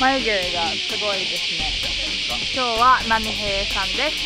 眉毛がすごいですね。今日は波平さんです。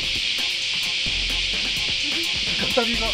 語りが。あ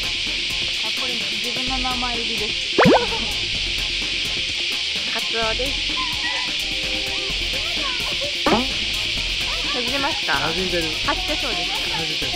これ自分の名前入りです。カツオです。馴染みますか馴染んでる。走ってそうです。馴染んでる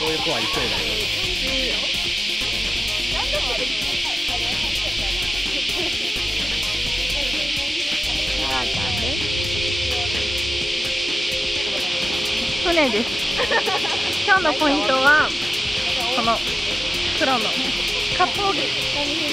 こういう子はいそうだよ船です。今日のポイントはこの黒の割烹着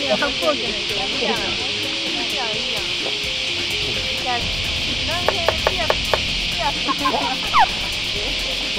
割烹着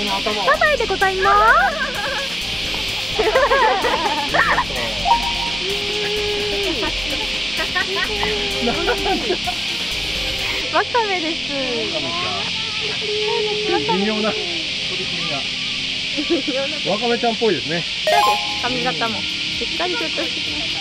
のサザエでございますわかめです微妙な取り組みが。わかめちゃんっぽいですね。そうです髪型もしっかりとしてきまし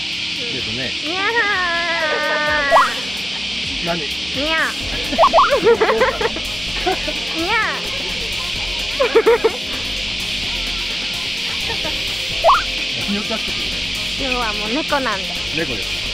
ですね。たにゃ何？ーにゃーにゃ何をキャッチすー今日はもう猫なんでる猫です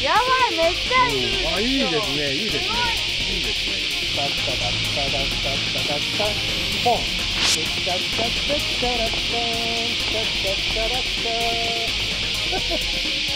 やばいめっちゃいいうんあいいですねいいですねいいですねタッタタッタタッタッタッタポンタッタッタッタラッタンタッタッタラッタ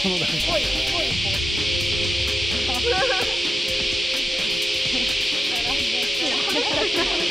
そのだけパラ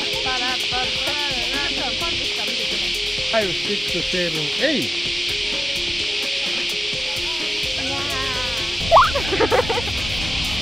パてない5、6、7、8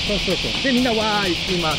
そうそうそう。でみんなわー行きます。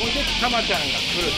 ほいでたまちゃんが来る